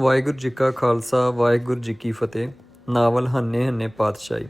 ਵਾਹਿਗੁਰੂ ਜੀ ਕਾ ਖਾਲਸਾ, ਵਾਹਿਗੁਰੂ ਜੀ ਕੀ ਫਤਿਹ। ਨਾਵਲ ਹੰਨੇ ਹੰਨੇ ਪਾਤਸ਼ਾਹੀ।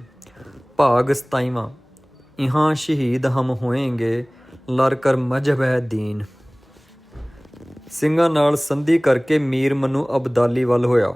ਭਾਗ 27ਵਾਂ ਇਹਾਂ ਸ਼ਹੀਦ ਹਮ ਹੋਏਗੇ, ਲਰ ਕਰ ਮਜਹਬ ਹੈ ਦੀਨ। ਸਿੰਘਾਂ ਨਾਲ ਸੰਧੀ ਕਰਕੇ ਮੀਰ ਮਨੂ ਅਬਦਾਲੀ ਵੱਲ ਹੋਇਆ।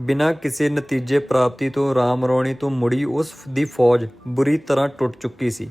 ਬਿਨਾਂ ਕਿਸੇ ਨਤੀਜੇ ਪ੍ਰਾਪਤੀ ਤੋਂ ਰਾਮ ਰੌਣੀ ਤੋਂ ਮੁੜੀ ਉਸ ਦੀ ਫੌਜ ਬੁਰੀ ਤਰ੍ਹਾਂ ਟੁੱਟ ਚੁੱਕੀ ਸੀ।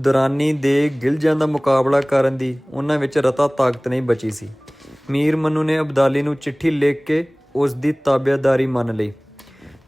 ਦੁਰਾਨੀ ਦੇ ਗਿਲਜਾਂ ਦਾ ਮੁਕਾਬਲਾ ਕਰਨ ਦੀ ਉਹਨਾਂ ਵਿੱਚ ਰਤਾ ਤਾਕਤ ਨਹੀਂ ਬਚੀ ਸੀ। ਮੀਰ ਮਨੂ ਨੇ ਅਬਦਾਲੀ ਨੂੰ ਚਿੱਠੀ ਲਿਖ ਕੇ ਉਸ ਦੀ ਤਾਬੇਦਾਰੀ ਮੰਨ ਲਈ।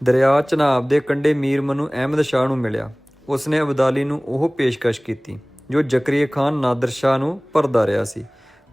ਦਰਿਆ ਚਨਾਬ ਦੇ ਕੰਢੇ ਮੀਰ ਮਨੂ ਅਹਿਮਦ ਸ਼ਾਹ ਨੂੰ ਮਿਲਿਆ। ਉਸ ਨੇ ਅਬਦਾਲੀ ਨੂੰ ਉਹ ਪੇਸ਼ਕਸ਼ ਕੀਤੀ, ਜੋ ਜ਼ਕਰੀਆ ਖਾਨ ਨਾਦਰ ਸ਼ਾਹ ਨੂੰ ਭਰਦਾ ਰਿਹਾ ਸੀ।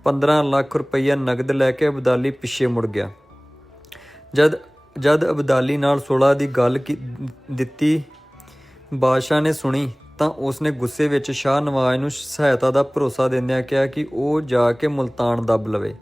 15 ਲੱਖ ਰੁਪਈਆ ਨਗਦ ਲੈ ਕੇ ਅਬਦਾਲੀ ਪਿੱਛੇ ਮੁੜ ਗਿਆ। ਜਦ ਜਦ ਅਬਦਾਲੀ ਨਾਲ ਸੁਲ੍ਹਾ ਦੀ ਗੱਲ ਕੀ- ਦਿੱਤੀ ਬਾਦਸ਼ਾਹ ਨੇ ਸੁਣੀ, ਤਾਂ ਉਸ ਨੇ ਗੁੱਸੇ ਵਿੱਚ ਸ਼ਾਹ ਨਵਾਜ਼ ਨੂੰ ਸਹਾਇਤਾ ਦਾ ਭਰੋਸਾ ਦਿੰਦਿਆਂ ਕਿਹਾ ਕਿ ਉਹ ਜਾ ਕੇ ਮੁਲਤਾਨ ਦੱਬ ਲਵੇ।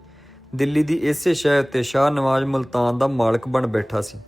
ਦਿੱਲੀ ਦੀ ਇਸੇ ਸ਼ਹਿਰ ਤੇ ਸ਼ਾਹ ਨਵਾਜ਼ ਮੁਲਤਾਨ ਦਾ ਮਾਲਕ ਬਣ ਬੈਠਾ ਸੀ।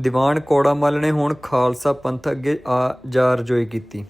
ਦੀਵਾਨ ਕੋੜਾਮੱਲ ਨੇ ਹੁਣ ਖਾਲਸਾ ਪੰਥ ਅੱਗੇ ਆ ਜਾ ਰਜੋਈ ਕੀਤੀ।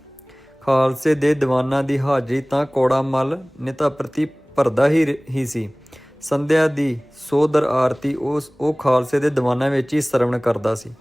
ਖਾਲਸੇ ਦੇ ਦੀਵਾਨਾਂ ਦੀ ਹਾਜ਼ਰੀ ਤਾਂ ਕੋੜਾਮੱਲ ਨਿਤਾ ਪ੍ਰਤੀ ਭਰਦਾ ਹੀ ਹੀ ਸੀ। ਸੰਧਿਆ ਦੀ ਸੋਦਰ ਆਰਤੀ ਉਸ, ਉਹ ਖਾਲਸੇ ਦੇ ਦੀਵਾਨਾਂ ਵਿੱਚ ਹੀ ਸਰਵਣ ਕਰਦਾ ਸੀ।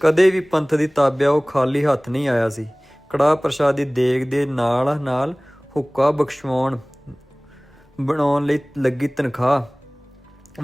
ਕਦੇ ਵੀ ਪੰਥ ਦੀ ਤਾਬਿਆ ਉਹ ਖਾਲੀ ਹੱਥ ਨਹੀਂ ਆਇਆ ਸੀ। ਕੜਾ ਦੀ ਦੇਗ ਦੇ ਨਾਲ ਨਾਲ ਹੁੱਕਾ ਬਖਸ਼ਵਾਉਣ ਬਣਾਉਣ ਲਈ ਲੱਗੀ ਤਨਖਾਹ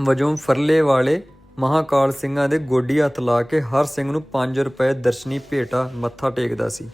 ਵਜੋਂ ਫਰਲੇ ਵਾਲੇ ਮਹਾਕਾਲ ਸਿੰਘਾਂ ਦੇ ਗੋਡੀ ਹੱਥ ਲਾ ਕੇ ਹਰ ਸਿੰਘ ਨੂੰ 5 ਰੁਪਏ ਦਰਸ਼ਨੀ ਭੇਟਾ ਮੱਥਾ ਟੇਕਦਾ ਸੀ।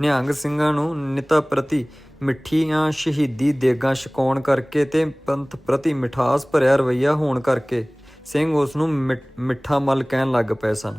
ਨਿਹੰਗ ਸਿੰਘਾਂ ਨੂੰ ਨਿਤਾ ਪ੍ਰਤੀ ਮਿੱਠੀਆਂ ਸ਼ਹੀਦੀ ਦੇਗਾ ਛਕਾਉਣ ਕਰਕੇ ਤੇ ਪੰਥ ਪ੍ਰਤੀ ਮਿਠਾਸ ਭਰਿਆ ਰਵਈਆ ਹੋਣ ਕਰਕੇ ਸਿੰਘ ਉਸ ਨੂੰ ਮਿ- ਮਿੱਠਾ ਮਲ ਕਹਿਣ ਲੱਗ ਪਏ ਸਨ।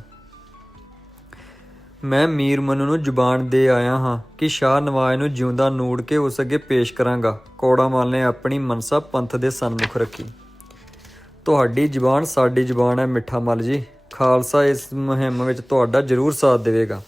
ਮੈਂ ਮੀਰ ਮਨੂ ਨੂੰ ਜ਼ੁਬਾਨ ਦੇ ਆਇਆ ਹਾਂ ਕਿ ਸ਼ਾਹ ਨਵਾਜ਼ ਨੂੰ ਜਿਉਂਦਾ ਨੂੜ ਕੇ ਉਸ ਅੱਗੇ ਪੇਸ਼ ਕਰਾਂਗਾ। ਕੋੜਾਮਲ ਨੇ ਆਪਣੀ ਮਨਸਾ ਪੰਥ ਦੇ ਸਨਮੁਖ ਰੱਖੀ। ਤੁਹਾਡੀ ਜ਼ੁਬਾਨ ਸਾਡੀ ਜ਼ੁਬਾਨ ਹੈ ਮਿੱਠਾ ਮਲ ਜੀ। ਖਾਲਸਾ ਇਸ ਮੁਹਿੰਮ ਵਿੱਚ ਤੁਹਾਡਾ ਜ਼ਰੂਰ ਸਾਥ ਦੇਵੇਗਾ।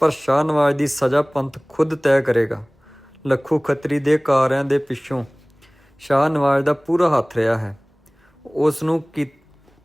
ਪਰ ਸ਼ਾਹ ਨਵਾਜ਼ ਦੀ ਸਜ਼ਾ ਪੰਥ ਖੁਦ ਤੈਅ ਕਰੇਗਾ। ਲੱਖੂ ਖੱਤਰੀ ਦੇ ਕਾਰਿਆਂ ਦੇ ਪਿੱਛੋਂ ਸ਼ਾਹ ਨਵਾਜ਼ ਦਾ ਪੂਰਾ ਹੱਥ ਰਿਹਾ ਹੈ। ਉਸ ਨੂੰ ਕੀ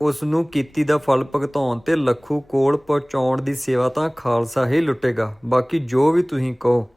ਉਸ ਨੂੰ ਕੀਤੀ ਦਾ ਫਲ ਭੁਗਤਾਉਣ ਤੇ ਲੱਖੂ ਕੋਲ ਪਹੁੰਚਾਉਣ ਦੀ ਸੇਵਾ ਤਾਂ ਖਾਲਸਾ ਹੀ ਲੁੱਟੇਗਾ। ਬਾਕੀ ਜੋ ਵੀ ਤੁਸੀਂ ਕਹੋ,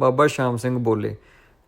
ਬਾਬਾ ਸ਼ਾਮ ਸਿੰਘ ਬੋਲੇ।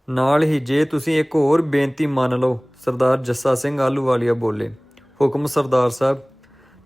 ਨਾਲ ਹੀ ਜੇ ਤੁਸੀਂ ਇੱਕ ਹੋਰ ਬੇਨਤੀ ਮੰਨ ਲਓ, ਸਰਦਾਰ ਜੱਸਾ ਸਿੰਘ ਆਲੂਵਾਲੀਆ ਬੋਲੇ। ਹੁਕਮ ਸਰਦਾਰ ਸਾਹਿਬ,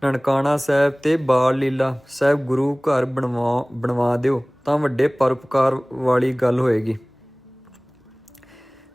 ਨਨਕਾਣਾ ਸਾਹਿਬ ਤੇ ਬਾਲ ਲੀਲਾ ਸਾਹਿਬ ਗੁਰੂ ਘਰ ਬਣਵਾ ਬਣਵਾ ਦਿਓ, ਤਾਂ ਵੱਡੇ ਪਰਉਪਕਾਰ ਵਾਲੀ ਗੱਲ ਹੋਏਗੀ।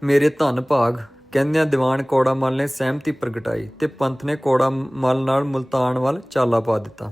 ਮੇਰੇ ਧੰਨ ਭਾਗ ਕਹਿੰਦਿਆਂ ਦੀਵਾਨ ਕੋੜਾਮਲ ਨੇ ਸਹਿਮਤੀ ਪ੍ਰਗਟਾਈ ਤੇ ਪੰਥ ਨੇ ਕੋੜਾਮਲ ਨਾਲ ਮੁਲਤਾਨ ਵੱਲ ਚਾਲਾ ਪਾ ਦਿੱਤਾ।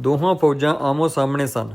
ਦੋਹਾਂ ਫੌਜਾਂ ਆਮੋ ਸਾਹਮਣੇ ਸਨ।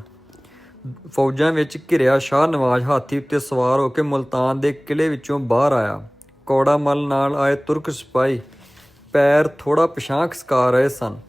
ਫੌਜਾਂ ਵਿੱਚ ਘਿਰਿਆ ਸ਼ਾਹ ਨਵਾਜ਼ ਹਾਥੀ ਉੱਤੇ ਸਵਾਰ ਹੋ ਕੇ ਮੁਲਤਾਨ ਦੇ ਕਿਲੇ ਵਿੱਚੋਂ ਬਾਹਰ ਆਇਆ। ਕੋੜਾਮਲ ਨਾਲ ਆਏ ਤੁਰਕ ਸਿਪਾਹੀ ਪੈਰ ਥੋੜਾ ਪਿਛਾਂਹ ਖਸਕਾ ਰਹੇ ਸਨ।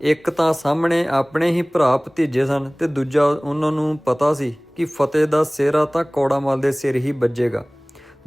ਇੱਕ ਤਾਂ ਸਾਹਮਣੇ ਆਪਣੇ ਹੀ ਭਰਾ ਭਤੀਜੇ ਸਨ ਤੇ ਦੂਜਾ ਉਹਨਾਂ ਨੂੰ ਪਤਾ ਸੀ ਕਿ ਫਤਿਹ ਦਾ ਸਿਹਰਾ ਤਾਂ ਕੋੜਾਮਲ ਦੇ ਸਿਰ ਹੀ ਵੱਜੇਗਾ।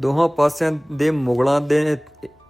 ਦੋਹਾਂ ਪਾਸਿਆਂ ਦੇ ਮੁਗਲਾਂ ਦੇ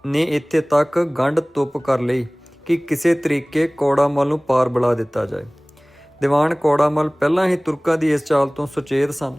ਨੇ ਇੱਥੇ ਤੱਕ ਗੰਢ ਤੁੱਪ ਕਰ ਲਈ ਕਿ ਕਿਸੇ ਤਰੀਕੇ ਕੋੜਾਮਲ ਨੂੰ ਪਾਰ ਬੁਲਾ ਦਿੱਤਾ ਜਾਏ। ਦੀਵਾਨ ਕੋੜਾਮਲ ਪਹਿਲਾਂ ਹੀ ਤੁਰਕਾਂ ਦੀ ਇਸ ਚਾਲ ਤੋਂ ਸੁਚੇਤ ਸਨ।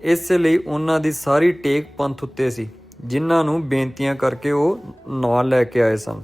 ਇਸ ਲਈ ਉਹਨਾਂ ਦੀ ਸਾਰੀ ਟੇਕ ਪੰਥ ਉੱਤੇ ਸੀ, ਜਿਨ੍ਹਾਂ ਨੂੰ ਬੇਨਤੀਆਂ ਕਰਕੇ ਉਹ ਨਾਲ ਲੈ ਕੇ ਆਏ ਸਨ।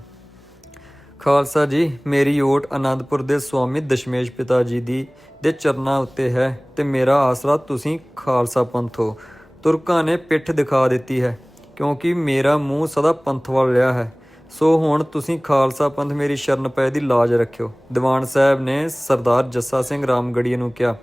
ਖਾਲਸਾ ਜੀ, ਮੇਰੀ ਓਟ ਆਨੰਦਪੁਰ ਦੇ ਸਵਾਮੀ ਦਸ਼ਮੇਸ਼ ਪਿਤਾ ਜੀ ਦੀ ਦੇ ਚਰਨਾਂ ਉੱਤੇ ਹੈ ਤੇ ਮੇਰਾ ਆਸਰਾ ਤੁਸੀਂ ਖਾਲਸਾ ਪੰਥ ਹੋ। ਤੁਰਕਾਂ ਨੇ ਪਿੱਠ ਦਿਖਾ ਦਿੱਤੀ ਹੈ, ਕਿਉਂਕਿ ਮੇਰਾ ਮੂੰਹ ਸਦਾ ਪੰਥ ਵੱਲ ਰਿਹਾ ਹੈ। ਸੋ ਹੁਣ ਤੁਸੀਂ ਖਾਲਸਾ ਪੰਥ ਮੇਰੀ ਸ਼ਰਨ ਪੈ ਦੀ ਲਾਜ ਰੱਖਿਓ। ਦੀਵਾਨ ਸਾਹਿਬ ਨੇ ਸਰਦਾਰ ਜੱਸਾ ਸਿੰਘ ਰਾਮਗੜੀਏ ਨੂੰ ਕਿਹਾ,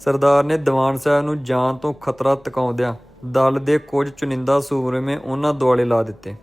ਸਰਦਾਰ ਨੇ ਦੀਵਾਨ ਸਾਹਿਬ ਨੂੰ ਜਾਨ ਤੋਂ ਖਤਰਾ ਤਕਾਉਂਦਿਆਂ ਦਲ ਦੇ ਕੁਝ ਚੁਨਿੰਦਾ ਸੂਰਮੇ ਉਹਨਾਂ ਦੁਆਲੇ ਲਾ ਦਿੱਤੇ।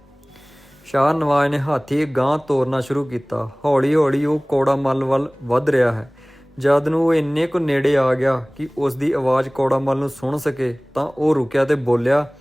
ਸ਼ਾਹ ਨਵਾਜ਼ ਨੇ ਹਾਥੀ ਗਾਂ ਤੋਰਨਾ ਸ਼ੁਰੂ ਕੀਤਾ। ਹੌਲੀ ਹੌਲੀ ਉਹ ਕੋੜਾ ਮੱਲ ਵੱਲ ਵੱਧ ਰਿਹਾ ਹੈ। ਜਦ ਨੂੰ ਉਹ ਇੰਨੇ ਕੁ ਨੇੜੇ ਆ ਗਿਆ ਕਿ ਉਸ ਦੀ ਆਵਾਜ਼ ਕੋੜਾ ਮੱਲ ਨੂੰ ਸੁਣ ਸਕੇ, ਤਾਂ ਉਹ ਰੁਕਿਆ ਤੇ ਬੋਲਿਆ,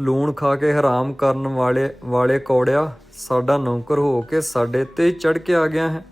ਲੂਣ ਖਾ ਕੇ ਹਰਾਮ ਕਰਨ ਵਾਲੇ ਵਾਲੇ ਕੌੜਿਆ, ਸਾਡਾ ਨੌਕਰ ਹੋ ਕੇ ਸਾਡੇ ਤੇ ਚੜ ਕੇ ਆ ਗਿਆ ਹੈ।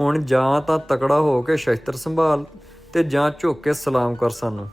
ਹੁਣ ਜਾਂ ਤਾਂ ਤਕੜਾ ਹੋ ਕੇ ਸ਼ਸਤਰ ਸੰਭਾਲ ਤੇ ਜਾਂ ਝੁੱਕ ਕੇ ਸਲਾਮ ਕਰ ਸਾਨੂੰ।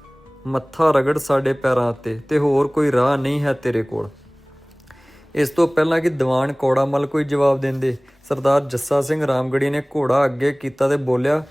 ਮੱਥਾ ਰਗੜ ਸਾਡੇ ਪੈਰਾਂ ਤੇ ਤੇ ਹੋਰ ਕੋਈ ਰਾਹ ਨਹੀਂ ਹੈ ਤੇਰੇ ਕੋਲ। ਇਸ ਤੋਂ ਪਹਿਲਾਂ ਕਿ ਦੀਵਾਨ ਕੋੜਾਮਲ ਕੋਈ ਜਵਾਬ ਦਿੰਦੇ, ਸਰਦਾਰ ਜੱਸਾ ਸਿੰਘ ਰਾਮਗੜੀ ਨੇ ਘੋੜਾ ਅੱਗੇ ਕੀਤਾ ਤੇ ਬੋਲਿਆ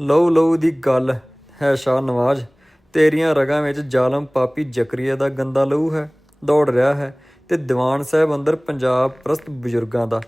ਲਹੂ ਲਹੂ ਦੀ ਗੱਲ ਹੈ ਸ਼ਾਹ ਨਵਾਜ਼। ਤੇਰੀਆਂ ਰਗਾਂ ਵਿੱਚ ਜ਼ਾਲਮ ਪਾਪੀ ਜ਼ਕਰੀਆ ਦਾ ਗੰਦਾ ਲਹੂ ਹੈ, ਦੌੜ ਰਿਹਾ ਹੈ ਤੇ ਦੀਵਾਨ ਸਾਹਿਬ ਅੰਦਰ ਪੰਜਾਬ ਪ੍ਰਸਤ ਬਜ਼ੁਰਗਾਂ ਦਾ।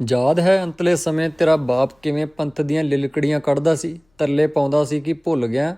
ਯਾਦ ਹੈ ਅੰਤਲੇ ਸਮੇਂ ਤੇਰਾ ਬਾਪ ਕਿਵੇਂ ਪੰਥ ਦੀਆਂ ਲਿਲਕੜੀਆਂ ਕੱਢਦਾ ਸੀ, ਤਰਲੇ ਪਾਉਂਦਾ ਸੀ ਕਿ ਭੁੱਲ ਗਿਆ?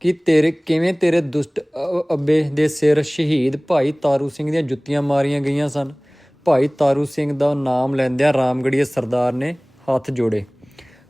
ਕਿ ਤੇਰੇ, ਕਿਵੇਂ ਤੇਰੇ ਦੁਸ਼ਟ ਅੱਬੇ ਦੇ ਸਿਰ ਸ਼ਹੀਦ ਭਾਈ ਤਾਰੂ ਸਿੰਘ ਦੀਆਂ ਜੁੱਤੀਆਂ ਮਾਰੀਆਂ ਗਈਆਂ ਸਨ? ਭਾਈ ਤਾਰੂ ਸਿੰਘ ਦਾ ਨਾਮ ਲੈਂਦਿਆਂ ਰਾਮਗੜੀਏ ਸਰਦਾਰ ਨੇ ਹੱਥ ਜੋੜੇ।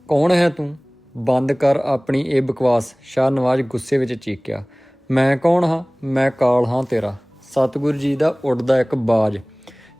ਕੌਣ ਹੈ ਤੂੰ? ਬੰਦ ਕਰ ਆਪਣੀ ਇਹ ਬਕਵਾਸ। ਸ਼ਾਹ ਨਵਾਜ਼ ਗੁੱਸੇ ਵਿੱਚ ਚੀਕਿਆ। ਮੈਂ ਕੌਣ ਹਾਂ? ਮੈਂ ਕਾਲ ਹਾਂ ਤੇਰਾ। ਸਤਿਗੁਰੂ ਜੀ ਦਾ ਉੱਡਦਾ ਇੱਕ ਬਾਜ,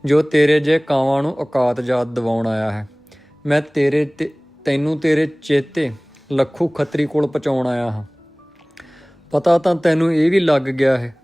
ਜੋ ਤੇਰੇ ਜੇ ਕਾਵਾਂ ਨੂੰ ਔਕਾਤ ਯਾਦ ਦਿਵਾਉਣ ਆਇਆ ਹੈ। ਮੈਂ ਤੇਰੇ ਤੇ, ਤੈਨੂੰ ਤੇਰੇ ਚੇਤੇ ਲੱਖੂ ਖੱਤਰੀ ਕੋਲ ਪਹੁੰਚਾਉਣ ਆਇਆ ਹਾਂ। ਪਤਾ ਤਾਂ ਤੈਨੂੰ ਇਹ ਵੀ ਲੱਗ ਗਿਆ ਹੈ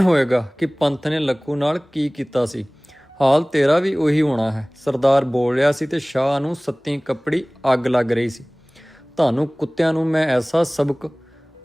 ਹੋਏਗਾ ਕਿ ਪੰਥ ਨੇ ਲੱਖੂ ਨਾਲ ਕੀ ਕੀਤਾ ਸੀ। ਹਾਲ ਤੇਰਾ ਵੀ ਉਹੀ ਹੋਣਾ ਹੈ। ਸਰਦਾਰ ਬੋਲ ਰਿਹਾ ਸੀ ਤੇ ਸ਼ਾਹ ਨੂੰ ਸੱਤੀ ਕੱਪੜੀ ਅੱਗ ਲੱਗ ਰਹੀ ਸੀ। ਤੁਹਾਨੂੰ ਕੁੱਤਿਆਂ ਨੂੰ ਮੈਂ ਐਸਾ ਸਬਕ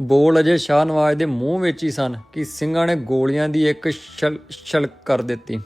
ਬੋਲ ਅਜੇ ਸ਼ਾਹਨਵਾਜ਼ ਦੇ ਮੂੰਹ ਵਿੱਚ ਹੀ ਸਨ ਕਿ ਸਿੰਘਾਂ ਨੇ ਗੋਲੀਆਂ ਦੀ ਇੱਕ ਛਲ, ਛਲਕ ਕਰ ਦਿੱਤੀ।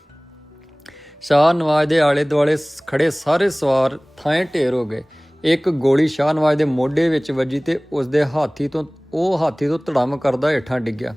ਸ਼ਾਹਨਵਾਜ਼ ਦੇ ਆਲੇ ਦੁਆਲੇ ਸ- ਖੜੇ ਸਾਰੇ ਸਵਾਰ ਥਾਂ ਢੇਰ ਹੋ ਗਏ। ਇੱਕ ਗੋਲੀ ਸ਼ਾਹਨਵਾਜ਼ ਦੇ ਮੋਢੇ ਵਿੱਚ ਵੱਜੀ ਤੇ ਉਸ ਦੇ ਹਾਥੀ ਤੋਂ, ਉਹ ਹਾਥੀ ਤੋਂ ਧੜਮ ਕਰਦਾ ਹੇਠਾਂ ਡਿੱਗਿਆ।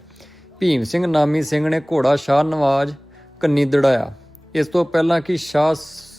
ਭੀਮ ਸਿੰਘ ਨਾਮੀ ਸਿੰਘ ਨੇ ਘੋੜਾ ਸ਼ਾਹਨਵਾਜ਼ ਕੰਨੀ ਦੜਾਇਆ। ਇਸ ਤੋਂ ਪਹਿਲਾਂ ਕਿ ਸ਼ਾਹ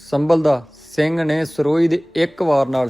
ਸੰਭਲਦਾ ਸਿੰਘ ਨੇ ਸਰੋਈ ਦੇ ਇੱਕ ਵਾਰ ਨਾਲ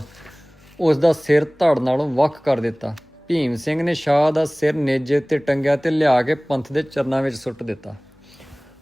ਉਸ ਦਾ ਸਿਰ ਧੜ ਨਾਲੋਂ ਵੱਖ ਕਰ ਦਿੱਤਾ। ਭੀਮ ਸਿੰਘ ਨੇ ਸ਼ਾਹ ਦਾ ਸਿਰ ਨੇਜੇ ਤੇ ਟੰਗਿਆ ਤੇ ਲਿਆ ਕੇ ਪੰਥ ਦੇ ਚਰਨਾਂ ਵਿੱਚ ਸੁੱਟ ਦਿੱਤਾ।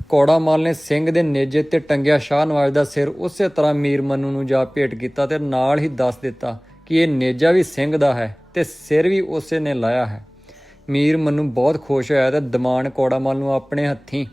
ਕੌੜਾ ਮਾਲ ਨੇ ਸਿੰਘ ਦੇ ਨੇਜੇ ਤੇ ਟੰਗਿਆ ਸ਼ਾਹ ਨਵਾਜ਼ ਦਾ ਸਿਰ ਉਸੇ ਤਰ੍ਹਾਂ ਮੀਰ ਮਨੂ ਨੂੰ ਜਾ ਭੇਟ ਕੀਤਾ ਤੇ ਨਾਲ ਹੀ ਦੱਸ ਦਿੱਤਾ ਕਿ ਇਹ ਨੇਜਾ ਵੀ ਸਿੰਘ ਦਾ ਹੈ ਤੇ ਸਿਰ ਵੀ ਉਸੇ ਨੇ ਲਾਇਆ ਹੈ। ਮੀਰ ਮਨੂ ਬਹੁਤ ਖੁਸ਼ ਹੋਇਆ ਤੇ ਦਮਾਨ ਕੌੜਾ ਮਾਲ ਨੂੰ ਆਪਣੇ ਹੱਥੀਂ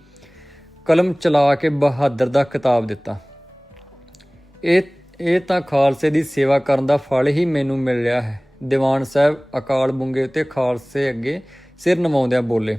ਕਲਮ ਚਲਾ ਕੇ ਬਹਾਦਰ ਦਾ ਕਿਤਾਬ ਦਿੱਤਾ। ਇਹ ਇਹ ਤਾਂ ਖਾਲਸੇ ਦੀ ਸੇਵਾ ਕਰਨ ਦਾ ਫਲ ਹੀ ਮੈਨੂੰ ਮਿਲ ਰਿਹਾ ਹੈ। ਦੀਵਾਨ ਸਾਹਿਬ ਅਕਾਲ ਬੁੰਗੇ ਉਤੇ ਖਾਲਸੇ ਅੱਗੇ ਸਿਰ ਨਵਾਉਂਦਿਆਂ ਬੋਲੇ,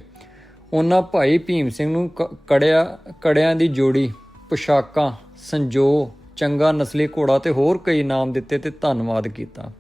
ਉਹਨਾਂ ਭਾਈ ਭੀਮ ਸਿੰਘ ਨੂੰ ਕ- ਕੜਿਆ, ਕੜਿਆਂ ਦੀ ਜੋੜੀ, ਪੁਸ਼ਾਕਾਂ, ਸੰਜੋ, ਚੰਗਾ ਨਸਲੀ ਘੋੜਾ ਤੇ ਹੋਰ ਕਈ ਨਾਮ ਦਿੱਤੇ ਤੇ ਧੰਨਵਾਦ ਕੀਤਾ।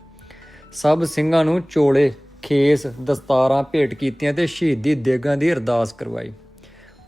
ਸਭ ਸਿੰਘਾਂ ਨੂੰ ਚੋਲੇ, ਖੇਸ, ਦਸਤਾਰਾਂ ਭੇਟ ਕੀਤੀਆਂ ਤੇ ਸ਼ਹੀਦੀ ਦੇਗਾਂ ਦੀ ਅਰਦਾਸ ਕਰਵਾਈ।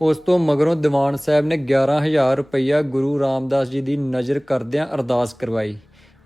ਉਸ ਤੋਂ ਮਗਰੋਂ ਦੀਵਾਨ ਸਾਹਿਬ ਨੇ 11000 ਰੁਪਈਆ ਗੁਰੂ ਰਾਮਦਾਸ ਜੀ ਦੀ ਨਜ਼ਰ ਕਰਦਿਆਂ ਅਰਦਾਸ ਕਰਵਾਈ।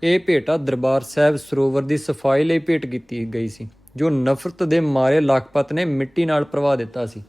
ਇਹ ਭੇਟਾ ਦਰਬਾਰ ਸਾਹਿਬ ਸਰੋਵਰ ਦੀ ਸਫ਼ਾਈ ਲਈ ਭੇਟ ਕੀਤੀ ਗਈ ਸੀ, ਜੋ ਨਫ਼ਰਤ ਦੇ ਮਾਰੇ ਲਖਪਤ ਨੇ ਮਿੱਟੀ ਨਾਲ ਪ੍ਰਵਾ ਦਿੱਤਾ ਸੀ।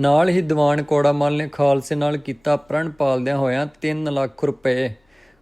ਨਾਲ ਹੀ ਦੀਵਾਨ ਕੋੜਾਮਲ ਨੇ ਖਾਲਸੇ ਨਾਲ ਕੀਤਾ ਪ੍ਰਣ ਪਾਲਦਿਆਂ ਹੋਇਆਂ 3 ਲੱਖ ਰੁਪਏ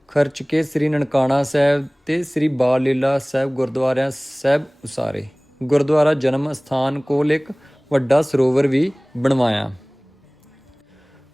ਖਰਚ ਕੇ ਸ੍ਰੀ ਨਨਕਾਣਾ ਸਾਹਿਬ ਤੇ ਸ੍ਰੀ ਬਾਲ ਲੀਲਾ ਸਾਹਿਬ ਗੁਰਦੁਆਰਿਆਂ ਸਾਹਿਬ ਉਸਾਰੇ। ਗੁਰਦੁਆਰਾ ਜਨਮ ਸਥਾਨ ਕੋਲ ਇੱਕ ਵੱਡਾ ਸਰੋਵਰ ਵੀ ਬਣਵਾਇਆ।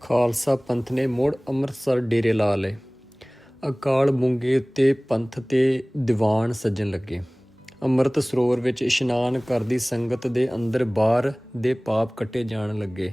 ਖਾਲਸਾ ਪੰਥ ਨੇ ਮੁੜ ਅੰਮ੍ਰਿਤਸਰ ਡੇਰੇ ਲਾ ਲਏ। ਅਕਾਲ ਬੁੰਗੇ ਉੱਤੇ ਪੰਥ ਤੇ ਦੀਵਾਨ ਸੱਜਣ ਲੱਗੇ। ਅੰਮ੍ਰਿਤ ਸਰੋਵਰ ਵਿੱਚ ਇਸ਼ਨਾਨ ਕਰਦੀ ਸੰਗਤ ਦੇ ਅੰਦਰ ਬਾਹਰ ਦੇ ਪਾਪ ਕੱਟੇ ਜਾਣ ਲੱਗੇ।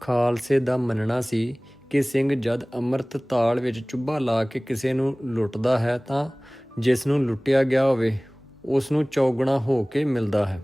ਖਾਲਸੇ ਦਾ ਮੰਨਣਾ ਸੀ ਕਿ ਸਿੰਘ ਜਦ ਅੰਮ੍ਰਿਤ ਤਾਲ ਵਿੱਚ ਚੁੱਭਾ ਲਾ ਕੇ ਕਿਸੇ ਨੂੰ ਲੁੱਟਦਾ ਹੈ ਤਾਂ ਜਿਸ ਨੂੰ ਲੁੱਟਿਆ ਗਿਆ ਹੋਵੇ, ਉਸ ਨੂੰ ਚੌਗਣਾ ਹੋ ਕੇ ਮਿਲਦਾ ਹੈ।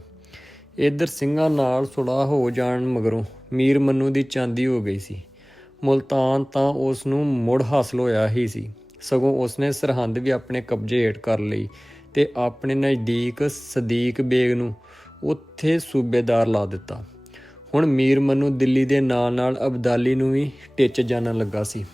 ਇਧਰ ਸਿੰਘਾਂ ਨਾਲ ਸੁਲਾ ਹੋ ਜਾਣ ਮਗਰੋਂ ਮੀਰ ਮੰਨੂ ਦੀ ਚਾਂਦੀ ਹੋ ਗਈ ਸੀ। ਮੁਲਤਾਨ ਤਾਂ ਉਸ ਨੂੰ ਮੁੜ ਹਾਸਲ ਹੋਇਆ ਹੀ ਸੀ। ਸਗੋਂ ਉਸਨੇ ਸਰਹੰਦ ਵੀ ਆਪਣੇ ਕਬਜ਼ੇ ਹੇਠ ਕਰ ਲਈ ਤੇ ਆਪਣੇ ਨਜ਼ਦੀਕ ਸਦੀਕ ਬੇਗ ਨੂੰ ਉੱਥੇ ਸੂਬੇਦਾਰ ਲਾ ਦਿੱਤਾ। ਹੁਣ ਮੀਰ ਮੰਨੂ ਦਿੱਲੀ ਦੇ ਨਾਲ ਨਾਲ ਅਬਦਾਲੀ ਨੂੰ ਵੀ ਟਿੱਚ ਜਾਣ ਲੱਗਾ ਸੀ।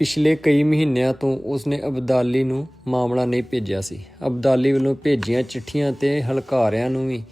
ਪਿਛਲੇ ਕਈ ਮਹੀਨਿਆਂ ਤੋਂ ਉਸਨੇ ਅਬਦਾਲੀ ਨੂੰ ਮਾਮਲਾ ਨਹੀਂ ਭੇਜਿਆ ਸੀ। ਅਬਦਾਲੀ ਵੱਲੋਂ ਭੇਜੀਆਂ ਚਿੱਠੀਆਂ ਤੇ ਹਲਕਾਰਿਆਂ ਨੂੰ ਵੀ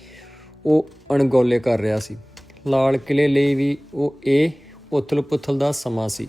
ਉਹ ਅਣਗੌਲੇ ਕਰ ਰਿਹਾ ਸੀ। ਲਾਲ ਕਿਲੇ ਲਈ ਵੀ ਉਹ ਇਹ ਉਥਲ-ਪੁਥਲ ਦਾ ਸਮਾਂ ਸੀ।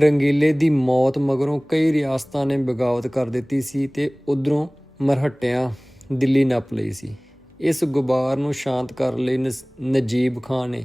ਰੰਗੀਲੇ ਦੀ ਮੌਤ ਮਗਰੋਂ ਕਈ ਰਿਆਸਤਾਂ ਨੇ ਬਗਾਵਤ ਕਰ ਦਿੱਤੀ ਸੀ ਤੇ ਉਧਰੋਂ ਮਰਹਟਿਆਂ ਦਿੱਲੀ ਨੱਪ ਲਈ ਸੀ। ਇਸ ਗੁਬਾਰ ਨੂੰ ਸ਼ਾਂਤ ਕਰਨ ਲਈ ਨਸ- ਨਜੀਬ ਖਾਨ ਨੇ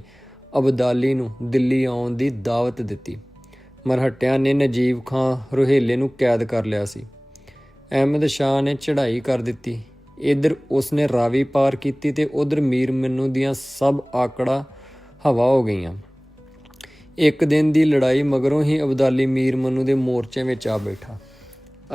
ਅਬਦਾਲੀ ਨੂੰ ਦਿੱਲੀ ਆਉਣ ਦੀ ਦਾਵਤ ਦਿੱਤੀ। ਮਰਹੱਟਿਆਂ ਨੇ ਨਜੀਬ ਖਾਨ ਰੋਹੇਲੇ ਨੂੰ ਕੈਦ ਕਰ ਲਿਆ ਸੀ। ਅਹਿਮਦ ਸ਼ਾਹ ਨੇ ਚੜ੍ਹਾਈ ਕਰ ਦਿੱਤੀ। ਇਧਰ ਉਸਨੇ ਰਾਵੀ ਪਾਰ ਕੀਤੀ ਤੇ ਉਧਰ ਮੀਰ ਮੰਨੂ ਦੀਆਂ ਸਭ ਆਕੜਾ ਹਵਾ ਹੋ ਗਈਆਂ। ਇੱਕ ਦਿਨ ਦੀ ਲੜਾਈ ਮਗਰੋਂ ਹੀ ਅਬਦਾਲੀ ਮੀਰ ਮਨੂ ਦੇ ਮੋਰਚੇ ਵਿੱਚ ਆ ਬੈਠਾ।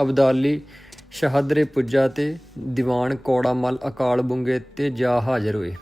ਅਬਦਾਲੀ ਸ਼ਹਾਦਰੇ ਪੁੱਜਾ ਤੇ ਦੀਵਾਨ ਕੌੜਾ ਮਲ ਅਕਾਲ ਬੁੰਗੇ ਤੇ ਜਾ ਹਾਜ਼ਰ ਹੋਏ।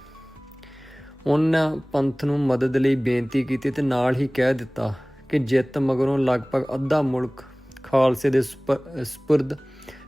ਉਹਨਾਂ ਪੰਥ ਨੂੰ ਮਦਦ ਲਈ ਬੇਨਤੀ ਕੀਤੀ ਤੇ ਨਾਲ ਹੀ ਕਹਿ ਦਿੱਤਾ ਕਿ ਜਿੱਤ ਮਗਰੋਂ ਲਗਭਗ ਅੱਧਾ ਮੁਲਕ ਖਾਲਸੇ ਦੇ ਸਪ- ਸਪੁਰਦ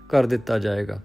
ਕਰ ਦਿੱਤਾ ਜਾਏਗਾ।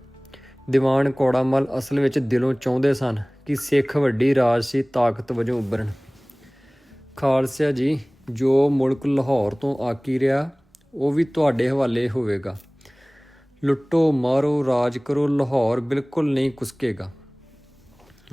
ਦੀਵਾਨ ਕੌੜਾਮਲ ਅਸਲ ਵਿੱਚ ਦਿਲੋਂ ਚਾਹੁੰਦੇ ਸਨ ਕਿ ਸਿੱਖ ਵੱਡੀ ਰਾਜਸੀ ਤਾਕਤ ਵਜੋਂ ਉੱਭਰਨ। ਖਾਲਸਾ ਜੀ, ਜੋ ਮੁਲਕ ਲਾਹੌਰ ਤੋਂ ਆਕੀ ਰਿਹਾ, ਉਹ ਵੀ ਤੁਹਾਡੇ ਹਵਾਲੇ ਹੋਵੇਗਾ। ਲੁੱਟੋ ਮਾਰੋ, ਰਾਜ ਕਰੋ, ਲਾਹੌਰ ਬਿਲਕੁਲ ਨਹੀਂ ਕੁਸਕੇਗਾ।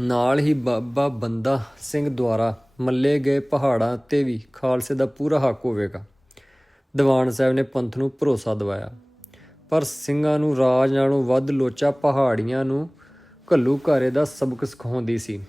ਨਾਲ ਹੀ ਬਾਬਾ ਬੰਦਾ ਸਿੰਘ ਦੁਆਰਾ ਮੱਲੇ ਗਏ ਪਹਾੜਾਂ ਤੇ ਵੀ ਖਾਲਸੇ ਦਾ ਪੂਰਾ ਹੱਕ ਹੋਵੇਗਾ। ਦੀਵਾਨ ਸਾਹਿਬ ਨੇ ਪੰਥ ਨੂੰ ਭਰੋਸਾ ਦਿਵਾਇਆ। ਪਰ ਸਿੰਘਾਂ ਨੂੰ ਰਾਜ ਨਾਲੋਂ ਵੱਧ ਲੋਚਾ ਪਹਾੜੀਆਂ ਨੂੰ ਘੱਲੂ ਘਾਰੇ ਦਾ ਸਬਕ ਸਿਖਾਉਂਦੀ ਸੀ।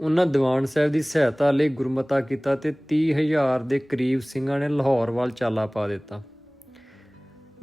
ਉਹਨਾਂ ਦੀਵਾਨ ਸਾਹਿਬ ਦੀ ਸਹਾਇਤਾ ਲਈ ਗੁਰਮਤਾ ਕੀਤਾ ਤੇ 30000 ਦੇ ਕਰੀਬ ਸਿੰਘਾਂ ਨੇ ਲਾਹੌਰ ਵੱਲ ਚਾਲਾ ਪਾ ਦਿੱਤਾ।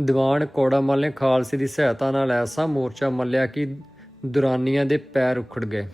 ਦੀਵਾਨ ਕੋੜਾਮਲ ਨੇ ਖਾਲਸੇ ਦੀ ਸਹਾਇਤਾ ਨਾਲ ਐਸਾ ਮੋਰਚਾ ਮੱਲਿਆ ਕਿ ਦੁਰਾਨੀਆਂ ਦੇ ਪੈਰ ਉਖੜ ਗਏ।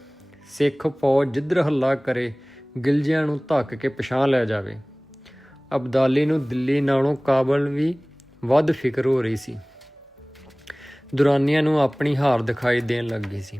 ਸਿੱਖ ਫੌਜ ਜਿੱਧਰ ਹੱਲਾ ਕਰੇ ਗਿਲਜਿਆਂ ਨੂੰ ਧੱਕ ਕੇ ਪਛਾਣ ਲੈ ਜਾਵੇ। ਅਬਦਾਲੀ ਨੂੰ ਦਿੱਲੀ ਨਾਲੋਂ ਕਾਬਲ ਵੀ ਵੱਧ ਫਿਕਰ ਹੋ ਰਹੀ ਸੀ। ਦੁਰਾਨੀਆਂ ਨੂੰ ਆਪਣੀ ਹਾਰ ਦਿਖਾਈ ਦੇਣ ਲੱਗੀ ਸੀ।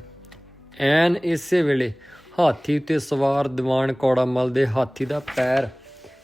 ਐਨ ਇਸੇ ਵੇਲੇ ਹਾਥੀ ਉੱਤੇ ਸਵਾਰ ਦੀਵਾਨ ਕੌੜਾਮਲ ਦੇ ਹਾਥੀ ਦਾ ਪੈਰ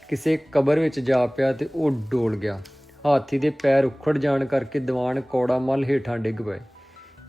ਕਿਸੇ ਕਬਰ ਵਿੱਚ ਜਾ ਪਿਆ ਤੇ ਉਹ ਡੋਲ ਗਿਆ। ਹਾਥੀ ਦੇ ਪੈਰ ਉਖੜ ਜਾਣ ਕਰਕੇ ਦੀਵਾਨ ਕੌੜਾਮਲ ਹੇਠਾਂ ਡਿੱਗ ਪਏ।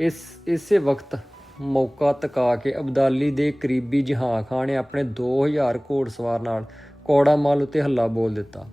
ਇਸ, ਇਸੇ ਵਕਤ ਮੌਕਾ ਤਕਾ ਕੇ ਅਬਦਾਲੀ ਦੇ ਕਰੀਬੀ ਜਹਾਂ ਖਾਨ ਨੇ ਆਪਣੇ 2000 ਘੋੜਸਵਾਰ ਨਾਲ ਕੌੜਾਮਲ ਉੱਤੇ ਹੱਲਾ ਬੋਲ ਦਿੱਤਾ।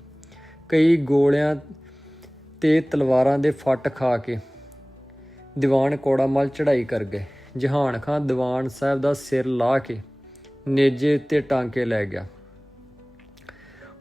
ਕਈ ਗੋਲਿਆਂ ਤੇ ਤਲਵਾਰਾਂ ਦੇ ਫੱਟ ਖਾ ਕੇ ਦੀਵਾਨ ਕੋੜਾਮਲ ਚੜ੍ਹਾਈ ਕਰ ਗਏ। ਜਹਾਨ ਖਾਨ ਦੀਵਾਨ ਸਾਹਿਬ ਦਾ ਸਿਰ ਲਾ ਕੇ ਨੇਜੇ ਉੱਤੇ ਟਾਂਕੇ ਲੈ ਗਿਆ।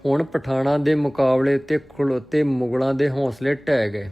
ਹੁਣ ਪਠਾਣਾ ਦੇ ਮੁਕਾਬਲੇ ਉੱਤੇ ਖਲੋਤੇ ਮੁਗਲਾਂ ਦੇ ਹੌਸਲੇ ਢਹਿ ਗਏ।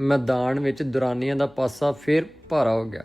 ਮੈਦਾਨ ਵਿੱਚ ਦੁਰਾਨੀਆਂ ਦਾ ਪਾਸਾ ਫੇਰ ਭਾਰਾ ਹੋ ਗਿਆ।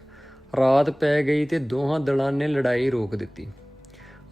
ਰਾਤ ਪੈ ਗਈ ਤੇ ਦੋਹਾਂ ਦਲਾਂ ਨੇ ਲੜਾਈ ਰੋਕ ਦਿੱਤੀ।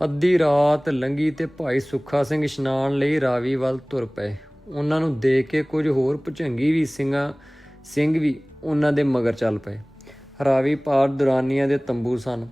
ਅੱਧੀ ਰਾਤ ਲੰਗੀ ਤੇ ਭਾਈ ਸੁੱਖਾ ਸਿੰਘ ਇਸ਼ਨਾਨ ਲਈ ਰਾਵੀ ਵੱਲ ਤੁਰ ਪਏ। ਉਹਨਾਂ ਨੂੰ ਦੇਖ ਕੇ ਕੁਝ ਹੋਰ ਭੁਜੰਗੀ ਵੀ ਸਿੰਘਾਂ, ਸਿੰਘ ਵੀ ਉਹਨਾਂ ਦੇ ਮਗਰ ਚੱਲ ਪਏ। ਰਾਵੀ ਪਾਰ ਦੁਰਾਨੀਆਂ ਦੇ ਤੰਬੂ ਸਨ।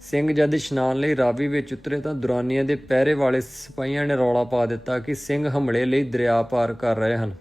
ਸਿੰਘ ਜਦ ਇਸ਼ਨਾਨ ਲਈ ਰਾਵੀ ਵਿੱਚ ਉਤਰੇ ਤਾਂ ਦੁਰਾਨੀਆਂ ਦੇ ਪਹਿਰੇ ਵਾਲੇ ਸਿਪਾਹੀਆਂ ਨੇ ਰੌਲਾ ਪਾ ਦਿੱਤਾ ਕਿ ਸਿੰਘ ਹਮਲੇ ਲਈ ਦਰਿਆ ਪਾਰ ਕਰ ਰਹੇ ਹਨ।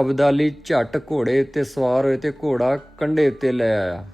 ਅਬਦਾਲੀ ਝੱਟ ਘੋੜੇ ਉੱਤੇ ਸਵਾਰ ਹੋਏ ਤੇ ਘੋੜਾ ਕੰਢੇ ਉੱਤੇ ਲੈ ਆਇਆ।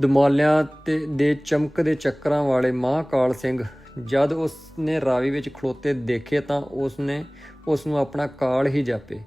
ਦਮਾਲਿਆਂ ਤੇ ਦੇ ਚਮਕਦੇ ਚੱਕਰਾਂ ਵਾਲੇ ਮਹਾਕਾਲ ਸਿੰਘ, ਜਦ ਉਸ ਨੇ ਰਾਵੀ ਵਿੱਚ ਖਲੋਤੇ ਦੇਖੇ ਤਾਂ ਉਸ ਨੇ ਉਸ ਨੂੰ ਆਪਣਾ ਕਾਲ ਹੀ ਜਾਪੇ।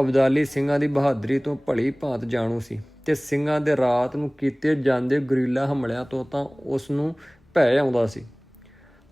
ਅਬਦਾਲੀ ਸਿੰਘਾਂ ਦੀ ਬਹਾਦਰੀ ਤੋਂ ਭਲੀ ਭਾਂਤ ਜਾਣੂ ਸੀ ਤੇ ਸਿੰਘਾਂ ਦੇ ਰਾਤ ਨੂੰ ਕੀਤੇ ਜਾਂਦੇ ਗੁਰੀਲਾ ਹਮਲਿਆਂ ਤੋਂ ਤਾਂ ਉਸ ਨੂੰ ਭੈ ਆਉਂਦਾ ਸੀ।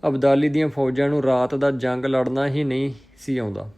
ਅਬਦਾਲੀ ਦੀਆਂ ਫੌਜਾਂ ਨੂੰ ਰਾਤ ਦਾ ਜੰਗ ਲੜਨਾ ਹੀ ਨਹੀਂ ਸੀ ਆਉਂਦਾ।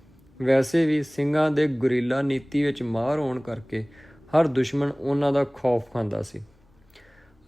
ਵੈਸੇ ਵੀ ਸਿੰਘਾਂ ਦੇ ਗਰੀਲਾ ਨੀਤੀ ਵਿੱਚ ਮਾਹਰ ਹੋਣ ਕਰਕੇ ਹਰ ਦੁਸ਼ਮਣ ਉਹਨਾਂ ਦਾ ਖੌਫ ਖਾਂਦਾ ਸੀ।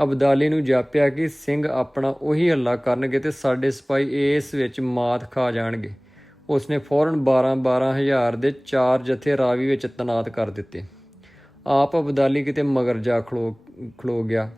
ਅਬਦਾਲੀ ਨੂੰ ਜਾਪਿਆ ਕਿ ਸਿੰਘ ਆਪਣਾ ਉਹੀ ਹੱਲਾ ਕਰਨਗੇ ਤੇ ਸਾਡੇ ਸਿਪਾਹੀ ਇਸ ਵਿੱਚ ਮਾਤ ਖਾ ਜਾਣਗੇ। ਉਸਨੇ ਫੌਰਨ 12 ਹਜ਼ਾਰ ਦੇ ਚਾਰ ਜਥੇ ਰਾਵੀ ਵਿੱਚ ਤਨਾਤ ਕਰ ਦਿੱਤੇ। ਆਪ ਅਬਦਾਲੀ ਕਿਤੇ ਮਗਰ ਜਾ ਖਲੋ ਖਲੋ ਗਿਆ।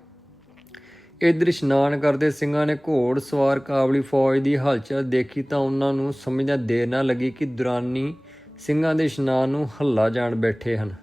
ਇਧਰ ਇਸ਼ਨਾਨ ਕਰਦੇ ਸਿੰਘਾਂ ਨੇ ਘੋੜ ਸਵਾਰ ਕਾਬਲੀ ਫੌਜ ਦੀ ਹਲਚਲ ਦੇਖੀ ਤਾਂ ਉਹਨਾਂ ਨੂੰ ਸਮਝਦਾ ਦੇਰ ਨਾ ਲੱਗੀ ਕਿ ਦੁਰਾਨੀ ਸਿੰਘਾਂ ਦੇ ਇਸ਼ਨਾਨ ਨੂੰ ਹੱਲਾ ਜਾਣ ਬੈਠੇ ਹਨ।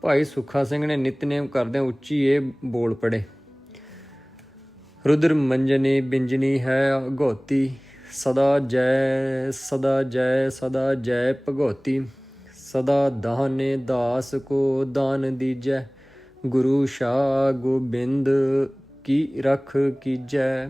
ਭਾਈ ਸੁੱਖਾ ਸਿੰਘ ਨੇ ਨਿਤਨੇਮ ਕਰਦਿਆਂ ਉੱਚੀ ਇਹ ਬੋਲ ਪੜੇ ਰੁਦਰ ਮੰਜਨੀ ਬਿੰਜਨੀ ਹੈ ਅਗੋਤੀ। ਸਦਾ ਜੈ ਸਦਾ ਜੈ ਸਦਾ ਜੈ ਭਗੋਤੀ। ਸਦਾ ਦਾਨੇ ਦਾਸ ਕੋ ਦਾਨ ਦੀਜੈ। ਗੁਰੂ ਸ਼ਾ ਗੋਬਿੰਦ ਕੀ ਰਖ ਕੀਜੈ।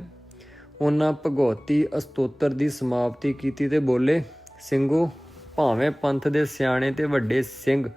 ਉਹਨਾਂ ਭਗੌਤੀ ਅਸਤੋਤਰ ਦੀ ਸਮਾਪਤੀ ਕੀਤੀ ਤੇ ਬੋਲੇ ਸਿੰਘੋ ਭਾਵੇਂ ਪੰਥ ਦੇ ਸਿਆਣੇ ਤੇ ਵੱਡੇ ਸਿੰਘ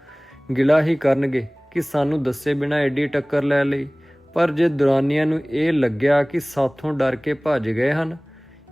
ਗਿਲਾ ਹੀ ਕਰਨਗੇ ਕਿ ਸਾਨੂੰ ਦੱਸੇ ਬਿਨਾ ਐਡੀ ਟੱਕਰ ਲੈ ਲਈ। ਪਰ ਜੇ ਦੁਰਾਨੀਆਂ ਨੂੰ ਇਹ ਲੱਗਿਆ ਕਿ ਸਾਥੋਂ ਡਰ ਕੇ ਭੱਜ ਗਏ ਹਨ,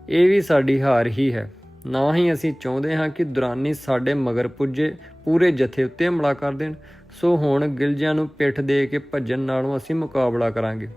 ਇਹ ਵੀ ਸਾਡੀ ਹਾਰ ਹੀ ਹੈ। ਨਾ ਹੀ ਅਸੀਂ ਚਾਹੁੰਦੇ ਹਾਂ ਕਿ ਦੁਰਾਨੀ ਸਾਡੇ ਮਗਰ ਪੁੱਜੇ, ਪੂਰੇ ਜਥੇ ਉੱਤੇ ਹਮਲਾ ਕਰ ਦੇਣ। ਸੋ ਹੁਣ ਗਿਲਜਿਆਂ ਨੂੰ ਪਿੱਠ ਦੇ ਕੇ ਭੱਜਣ ਨਾਲੋਂ ਅਸੀਂ ਮੁਕਾਬਲਾ ਕਰਾਂਗੇ।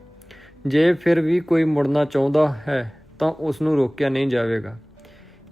ਜੇ ਫਿਰ ਵੀ ਕੋਈ ਮੁੜਨਾ ਚਾਹੁੰਦਾ ਹੈ, ਤਾਂ ਉਸ ਨੂੰ ਰੋਕਿਆ ਨਹੀਂ ਜਾਵੇਗਾ।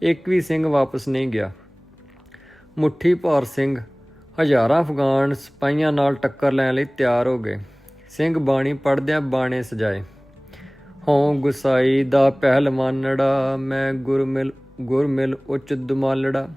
ਇੱਕ ਵੀ ਸਿੰਘ ਵਾਪਸ ਨਹੀਂ ਗਿਆ। ਮੁੱਠੀ ਭਾਰ ਸਿੰਘ, ਹਜ਼ਾਰਾਂ ਅਫਗਾਨ ਸਿਪਾਹੀਆਂ ਨਾਲ ਟੱਕਰ ਲੈਣ ਲਈ ਤਿਆਰ ਹੋ ਗਏ। ਸਿੰਘ ਬਾਣੀ ਪੜਦਿਆਂ ਬਾਣੇ ਸਜਾਏ। ਹਉ ਗੁਸਾਈ ਦਾ ਪਹਿਲਵਾਨੜਾ ਮੈਂ ਗੁਰਮਿਲ ਗੁਰਮਿਲ ਉੱਚ ਦੁਮਾਲੜਾ।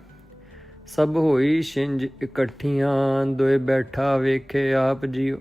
ਸਭ ਹੋਈ ਛਿੰਝ ਇਕੱਠੀਆਂ, ਦੋਏ ਬੈਠਾ ਵੇਖੇ ਆਪ ਜੀਓ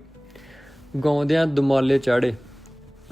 ਗਾਉਂਦਿਆਂ ਦੁਮਾਲੇ ਚਾੜੇ।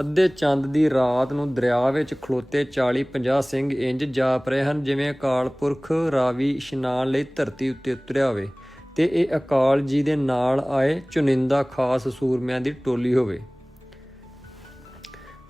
ਅੱਧੇ ਚੰਦ ਦੀ ਰਾਤ ਨੂੰ ਦਰਿਆ ਵਿੱਚ ਖਲੋਤੇ 40 50 ਸਿੰਘ ਇੰਜ ਜਾਪ ਰਹੇ ਹਨ, ਜਿਵੇਂ ਅਕਾਲ ਪੁਰਖ ਰਾਵੀ ਇਸ਼ਨਾਨ ਲਈ ਧਰਤੀ ਉੱਤੇ ਉਤਰਿਆ ਹੋਵੇ। ਤੇ ਇਹ ਅਕਾਲ ਜੀ ਦੇ ਨਾਲ ਆਏ ਚੁਨਿੰਦਾ ਖਾਸ ਸੂਰਮਿਆਂ ਦੀ ਟੋਲੀ ਹੋਵੇ।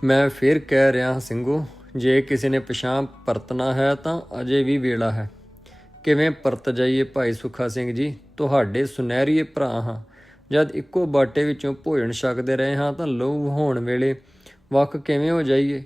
ਮੈਂ ਫਿਰ ਕਹਿ ਰਿਹਾ ਹਾਂ ਸਿੰਘੋ ਜੇ ਕਿਸੇ ਨੇ ਪਛਾਣ ਪਰਤਣਾ ਹੈ ਤਾਂ ਅਜੇ ਵੀ ਵੇਲਾ ਹੈ। ਕਿਵੇਂ ਪਰਤ ਜਾਈਏ ਭਾਈ ਸੁਖਾ ਸਿੰਘ ਜੀ? ਤੁਹਾਡੇ ਸੁਨਹਿਰੀਏ ਭਰਾ ਹਾਂ। ਜਦ ਇੱਕੋ ਬਾਟੇ ਵਿੱਚੋਂ ਭੋਜਨ ਛਕਦੇ ਰਹੇ ਹਾਂ ਤਾਂ ਲਹੂ ਹੋਣ ਵੇਲੇ ਵੱਖ ਕਿਵੇਂ ਹੋ ਜਾਈਏ?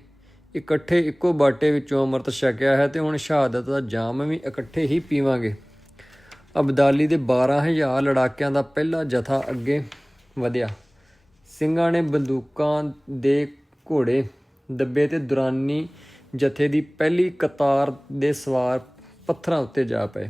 ਇਕੱਠੇ ਇੱਕੋ ਬਾਟੇ ਵਿੱਚੋਂ ਅੰਮ੍ਰਿਤ ਛਕਿਆ ਹੈ ਤੇ ਹੁਣ ਸ਼ਹਾਦਤ ਦਾ ਜਾਮ ਵੀ ਇਕੱਠੇ ਹੀ ਪੀਵਾਂਗੇ। ਅਬਦਾਲੀ ਦੇ 12000 ਲੜਾਕਿਆਂ ਦਾ ਪਹਿਲਾ ਜਥਾ ਅੱਗੇ ਵਧਿਆ। ਸਿੰਘਾਂ ਨੇ ਬੰਦੂਕਾਂ ਦੇ ਘੋੜੇ, ਦੱਬੇ ਤੇ ਦੁਰਾਨੀ ਜਥੇ ਦੀ ਪਹਿਲੀ ਕਤਾਰ ਦੇ ਸਵਾਰ ਪੱਥਰਾਂ ਉੱਤੇ ਜਾ ਪਏ।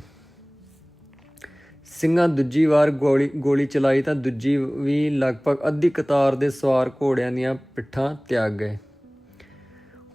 ਸਿੰਘਾਂ ਦੂਜੀ ਵਾਰ ਗੋਲੀ ਗੋਲੀ ਚਲਾਈ ਤਾਂ ਦੂਜੀ ਵੀ ਲਗਭਗ ਅੱਧੀ ਕਤਾਰ ਦੇ ਸਵਾਰ ਘੋੜਿਆਂ ਦੀਆਂ ਪਿੱਠਾਂ ਤਿਆਗ ਗਏ।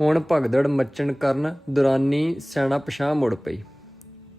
ਹੁਣ ਭਗਦੜ ਮੱਚਣ ਕਰਨ ਦੁਰਾਨੀ ਸੈਨਾ ਪਛਾਂ ਮੁੜ ਪਈ।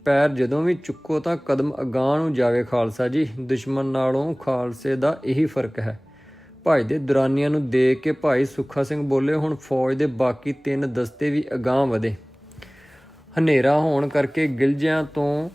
ਪੈਰ ਜਦੋਂ ਵੀ ਚੁੱਕੋ ਤਾਂ ਕਦਮ ਅਗਾਂਹ ਨੂੰ ਜਾਵੇ ਖਾਲਸਾ ਜੀ। ਦੁਸ਼ਮਣ ਨਾਲੋਂ ਖਾਲਸੇ ਦਾ ਇਹੀ ਫ਼ਰਕ ਹੈ। ਭਾਈ ਦੇ ਦੁਰਾਨੀਆਂ ਨੂੰ ਦੇਖ ਕੇ ਭਾਈ ਸੁੱਖਾ ਸਿੰਘ ਬੋਲੇ, ਹੁਣ ਫੌਜ ਦੇ ਬਾਕੀ ਤਿੰਨ ਦਸਤੇ ਵੀ ਅਗਾਂਹ ਵਧੇ। ਹਨੇਰਾ ਹੋਣ ਕਰਕੇ ਗਿਲਜਿਆਂ ਤੋਂ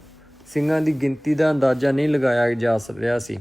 ਸਿੰਘਾਂ ਦੀ ਗਿਣਤੀ ਦਾ ਅੰਦਾਜ਼ਾ ਨਹੀਂ ਲਗਾਇਆ ਜਾ ਸਕਿਆ ਸੀ।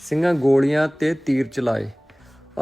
ਸਿੰਘਾਂ ਗੋਲੀਆਂ ਤੇ ਤੀਰ ਚਲਾਏ।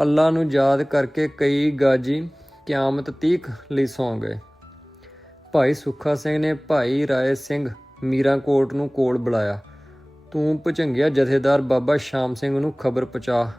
ਅੱਲਾ ਨੂੰ ਯਾਦ ਕਰਕੇ ਕਈ ਗਾਜੀ ਕਿਆਮਤ ਤੀਕ ਲਈ ਸੌਂ ਗਏ। ਭਾਈ ਸੁੱਖਾ ਸਿੰਘ ਨੇ ਭਾਈ ਰਾਏ ਸਿੰਘ ਮੀਰਾਂਕੋਟ ਨੂੰ ਕੋਲ ਬੁਲਾਇਆ। ਤੂੰ ਭੁਜੰਗਿਆ ਜਥੇਦਾਰ ਬਾਬਾ ਸ਼ਾਮ ਸਿੰਘ ਨੂੰ ਖਬਰ ਪਹੁੰਚਾ।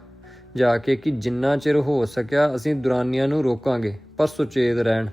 ਜਾ ਕੇ ਕਿ ਜਿੰਨਾ ਚਿਰ ਹੋ ਸਕਿਆ ਅਸੀਂ ਦੁਰਾਨੀਆਂ ਨੂੰ ਰੋਕਾਂਗੇ, ਪਰ ਸੁਚੇਤ ਰਹਿਣ।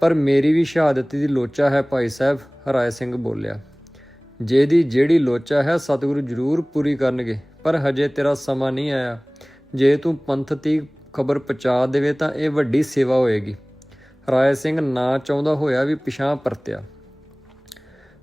ਪਰ ਮੇਰੀ ਵੀ ਸ਼ਹਾਦਤ ਦੀ ਲੋਚਾ ਹੈ ਭਾਈ ਸਾਹਿਬ ਰਾਏ ਸਿੰਘ ਬੋਲਿਆ। ਜਿਹਦੀ ਜਿਹੜੀ ਲੋਚਾ ਹੈ ਸਤਿਗੁਰੂ ਜ਼ਰੂਰ ਪੂਰੀ ਕਰਨਗੇ, ਪਰ ਹਜੇ ਤੇਰਾ ਸਮਾਂ ਨਹੀਂ ਆਇਆ। ਜੇ ਤੂੰ ਪੰਥ ਦੀ ਖਬਰ ਪਹੁੰਚਾ ਦੇਵੇ ਤਾਂ ਇਹ ਵੱਡੀ ਸੇਵਾ ਹੋਏਗੀ। ਰਾਏ ਸਿੰਘ ਨਾ ਚਾਹੁੰਦਾ ਹੋਇਆ ਵੀ ਪਿਛਾਂ ਪਰਤਿਆ।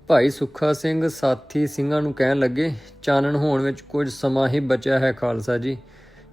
ਭਾਈ ਸੁੱਖਾ ਸਿੰਘ ਸਾਥੀ ਸਿੰਘਾਂ ਨੂੰ ਕਹਿਣ ਲੱਗੇ, ਚਾਨਣ ਹੋਣ ਵਿੱਚ ਕੁਝ ਸਮਾਂ ਹੀ ਬਚਿਆ ਹੈ ਖਾਲਸਾ ਜੀ।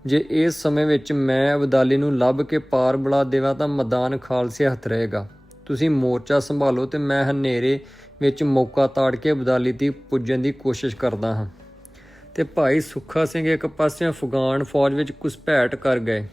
ਜੇ ਇਸ ਸਮੇਂ ਵਿੱਚ ਮੈਂ ਅਬਦਾਲੀ ਨੂੰ ਲੱਭ ਕੇ ਪਾਰ ਬੁਲਾ ਦੇਵਾਂ ਤਾਂ ਮੈਦਾਨ ਖਾਲਸੇ ਹੱਥ ਰਹੇਗਾ। ਤੁਸੀਂ ਮੋਰਚਾ ਸੰਭਾਲੋ ਤੇ ਮੈਂ ਹਨੇਰੇ ਵਿੱਚ ਮੌਕਾ ਤਾੜ ਕੇ ਅਬਦਾਲੀ ਦੀ ਪੁੱਜਣ ਦੀ ਕੋਸ਼ਿਸ਼ ਕਰਦਾ ਹਾਂ। ਤੇ ਭਾਈ ਸੁੱਖਾ ਸਿੰਘ ਇੱਕ ਪਾਸੇ ਅਫਗਾਨ ਫੌਜ ਵਿੱਚ ਘੁਸਪੈਠ ਕਰ ਗਏ।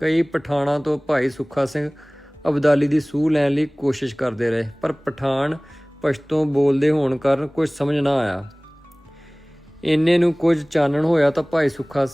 ਕਈ ਪਠਾਣਾ ਤੋਂ ਭਾਈ ਸੁੱਖਾ ਸਿੰਘ ਅਬਦਾਲੀ ਦੀ ਸੂਹ ਲੈਣ ਲਈ ਕੋਸ਼ਿਸ਼ ਕਰਦੇ ਰਹੇ, ਪਰ ਪਠਾਨ ਪਸ਼ਤੋਂ ਬੋਲਦੇ ਹੋਣ ਕਾਰਨ ਕੁਝ ਸਮਝ ਨਾ ਆਇਆ। ਇੰਨੇ ਨੂੰ ਕੁਝ ਚਾਨਣ ਹੋਇਆ ਤਾਂ ਭਾਈ ਸੁੱਖਾ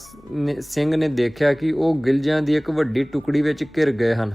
ਸਿੰਘ ਨੇ ਦੇਖਿਆ ਕਿ ਉਹ ਗਿਲਜਿਆਂ ਦੀ ਇੱਕ ਵੱਡੀ ਟੁਕੜੀ ਵਿੱਚ ਘਿਰ ਗਏ ਹਨ,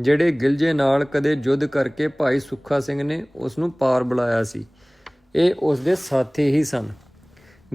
ਜਿਹੜੇ ਗਿਲਜੇ ਨਾਲ ਕਦੇ ਯੁੱਧ ਕਰਕੇ ਭਾਈ ਸੁੱਖਾ ਸਿੰਘ ਨੇ ਉਸ ਨੂੰ ਪਾਰ ਬੁਲਾਇਆ ਸੀ। ਇਹ ਉਸ ਦੇ ਸਾਥੀ ਹੀ ਸਨ।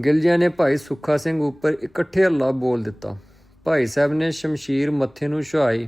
ਗਿਲਜਿਆਂ ਨੇ ਭਾਈ ਸੁੱਖਾ ਸਿੰਘ ਉੱਪਰ ਇਕੱਠੇ ਹੱਲਾ ਬੋਲ ਦਿੱਤਾ। ਭਾਈ ਸਾਹਿਬ ਨੇ ਸ਼ਮਸ਼ੀਰ ਮੱਥੇ ਨੂੰ ਛੁਆਈ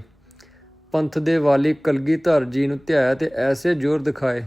ਪੰਥ ਦੇ ਵਾਲੀ ਕਲਗੀਧਰ ਜੀ ਨੂੰ ਧਿਆਇਆ ਤੇ ਐਸੇ ਜ਼ੋਰ ਦਿਖਾਏ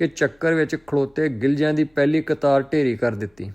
ਕਿ ਚੱਕਰ ਵਿੱਚ ਖਲੋਤੇ ਗਿਲਜਿਆਂ ਦੀ ਪਹਿਲੀ ਕਤਾਰ ਢੇਰੀ ਕਰ ਦਿੱਤੀ।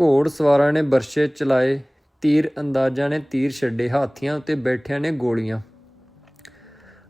ਘੋੜ ਸਵਾਰਾਂ ਨੇ ਬਰਸ਼ੇ ਚਲਾਏ, ਤੀਰ ਅੰਦਾਜ਼ਾਂ ਨੇ ਤੀਰ ਛੱਡੇ, ਹਾਥੀਆਂ ਉੱਤੇ ਬੈਠਿਆਂ ਨੇ ਗੋਲੀਆਂ।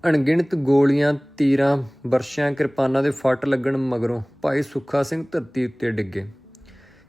ਅਣਗਿਣਤ ਗੋਲੀਆਂ, ਤੀਰਾਂ, ਬਰਸ਼ਿਆਂ, ਕਿਰਪਾਨਾਂ ਦੇ ਫੱਟ ਲੱਗਣ ਮਗਰੋਂ ਭਾਈ ਸੁੱਖਾ ਸਿੰਘ ਧਰਤੀ ਉੱਤੇ ਡਿੱਗੇ।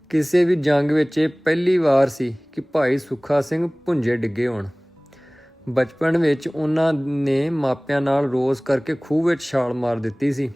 ਕਿਸੇ ਵੀ ਜੰਗ ਵਿੱਚ ਇਹ ਪਹਿਲੀ ਵਾਰ ਸੀ ਕਿ ਭਾਈ ਸੁੱਖਾ ਸਿੰਘ ਭੁੰਜੇ ਡਿੱਗੇ ਹੋਣ। ਬਚਪਨ ਵਿੱਚ ਉਹਨਾਂ ਨੇ ਮਾਪਿਆਂ ਨਾਲ ਰੋਜ਼ ਕਰਕੇ ਖੂਹ ਵਿੱਚ ਛਾਲ ਮਾਰ ਦਿੱਤੀ ਸੀ।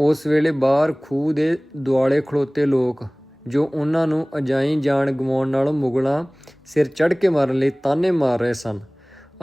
ਉਸ ਵੇਲੇ ਬਾਹਰ ਖੂਹ ਦੇ ਦੁਆਲੇ ਖਲੋਤੇ ਲੋਕ, ਜੋ ਉਹਨਾਂ ਨੂੰ ਅਜਾਈ ਜਾਣ ਗਵਾਉਣ ਨਾਲੋਂ ਮੁਗਲਾਂ ਸਿਰ ਚੜ੍ਹ ਕੇ ਮਾਰਨ ਲਈ ਤਾਨੇ ਮਾਰ ਰਹੇ ਸਨ।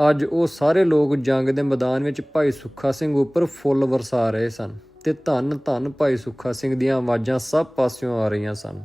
ਅੱਜ ਉਹ ਸਾਰੇ ਲੋਕ ਜੰਗ ਦੇ ਮੈਦਾਨ ਵਿੱਚ ਭਾਈ ਸੁੱਖਾ ਸਿੰਘ ਉੱਪਰ ਫੁੱਲ ਵਰਸਾ ਰਹੇ ਸਨ ਤੇ ਧੰਨ ਧੰਨ ਭਾਈ ਸੁੱਖਾ ਸਿੰਘ ਦੀਆਂ ਆਵਾਜ਼ਾਂ ਸਭ ਪਾਸਿਓਂ ਆ ਰਹੀਆਂ ਸਨ।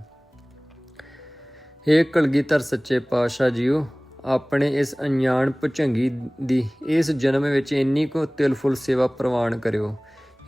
ਹੇ ਕਲਗੀਧਰ ਸੱਚੇ ਪਾਤਸ਼ਾਹ ਜੀਓ, ਆਪਣੇ ਇਸ ਅਣਜਾਣ ਭੁਚੰਗੀ ਦੀ ਇਸ ਜਨਮ ਵਿੱਚ ਇੰਨੀ ਕੋ ਤਿਲਫੁਲ ਸੇਵਾ ਪ੍ਰਵਾਨ ਕਰਿਓ।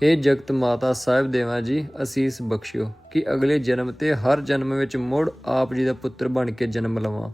ਹੇ ਜਗਤ ਮਾਤਾ ਸਾਹਿਬ ਦੇਵਾ ਜੀ, ਅਸੀਸ ਬਖਸ਼ਿਓ ਕਿ ਅਗਲੇ ਜਨਮ ਤੇ ਹਰ ਜਨਮ ਵਿੱਚ ਮੁੜ ਆਪ ਜੀ ਦਾ ਪੁੱਤਰ ਬਣ ਕੇ ਜਨਮ ਲਵਾਂ।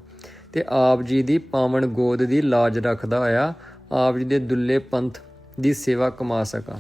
ਤੇ ਆਪ ਜੀ ਦੀ ਪਾਵਨ ਗੋਦ ਦੀ ਲਾਜ ਰੱਖਦਾ ਹੋਇਆ ਆਪ ਜੀ ਦੇ ਦੁੱਲੇ ਪੰਥ ਦੀ ਸੇਵਾ ਕਮਾ ਸਕਾਂ।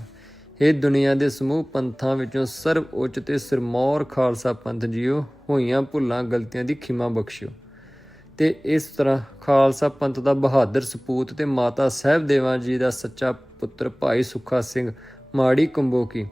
ਇਹ ਦੁਨੀਆ ਦੇ ਸਮੂਹ ਪੰਥਾਂ ਵਿੱਚੋਂ ਸਰਵ ਉੱਚ ਤੇ ਸਿਰਮੌਰ ਖਾਲਸਾ ਪੰਥ ਜੀਓ, ਹੋਈਆਂ ਭੁੱਲਾਂ ਗਲਤੀਆਂ ਦੀ ਖਿਮਾ ਬਖਸ਼ਿਓ। ਤੇ ਇਸ ਤਰ੍ਹਾਂ ਖਾਲਸਾ ਪੰਥ ਦਾ ਬਹਾਦਰ ਸਪੂਤ ਤੇ ਮਾਤਾ ਸਾਹਿਬ ਦੇਵਾਂ ਜੀ ਦਾ ਸੱਚਾ ਪੁੱਤਰ ਭਾਈ ਸੁੱਖਾ ਸਿੰਘ ਮਾੜੀ ਕੰਬੋਕੀ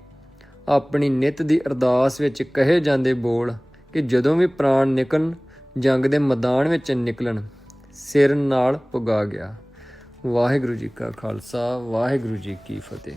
ਆਪਣੀ ਨਿਤ ਦੀ ਅਰਦਾਸ ਵਿੱਚ ਕਹੇ ਜਾਂਦੇ ਬੋਲ ਕਿ ਜਦੋਂ ਵੀ ਪ੍ਰਾਣ ਨਿਕਲਣ, ਜੰਗ ਦੇ ਮੈਦਾਨ ਵਿੱਚ ਨਿਕਲਣ, ਸਿਰ ਨਾਲ ਪੁਗਾ ਗਿਆ। ਵਾਹਿਗੁਰੂ ਜੀ ਕਾ ਖਾਲਸਾ, ਵਾਹਿਗੁਰੂ ਜੀ ਕੀ ਫਤਿਹ।